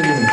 Dałabym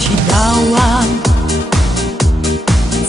ci dała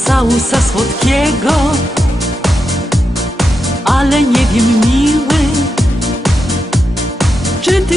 całusa słodkiego,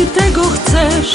ty tego chcesz?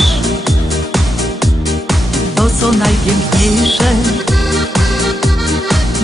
To co najpiękniejsze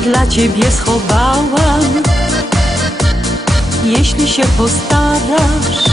dla ciebie schowałam. Jeśli się postarasz,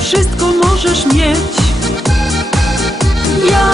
wszystko możesz mieć. Ja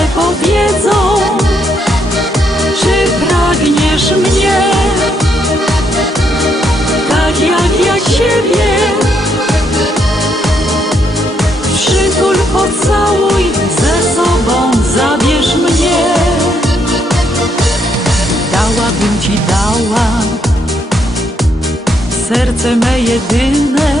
serce me jedyne,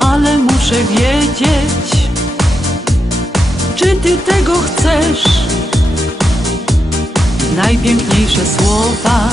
ale muszę wiedzieć, czy ty tego chcesz. Najpiękniejsze słowa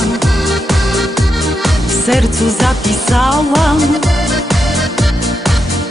w sercu zapisałam,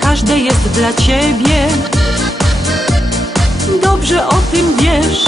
każde jest dla ciebie. Dobrze o tym wiesz.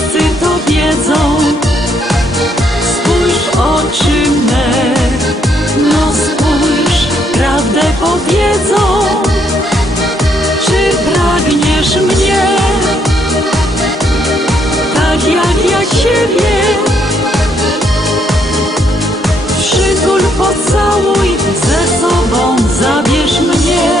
Pocałuj ze sobą Zabierz mnie.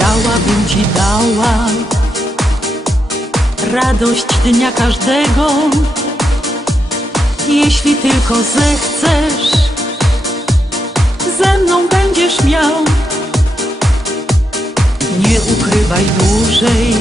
Dałabym ci dała radość dnia każdego, jeśli tylko zechcesz, ze mną będziesz miał. Nie ukrywaj dłużej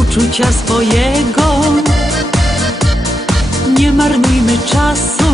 uczucia swojego, czasu,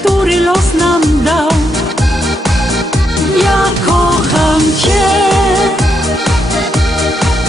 który los nam dał. Ja kocham Cię.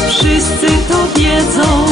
Wszyscy to wiedzą.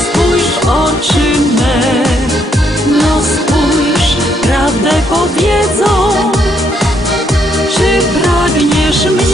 Spójrz w oczy me. No spójrz, prawdę powiedzą. Czy pragniesz mnie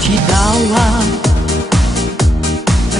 ci dała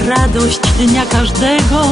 radość dnia każdego,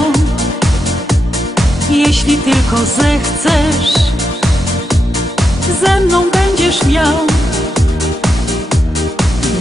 jeśli tylko zechcesz, ze mną będziesz miał.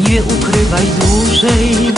Nie ukrywaj dłużej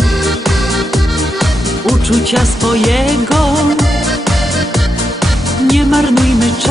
uczucia swojego, nie marnujmy czasu,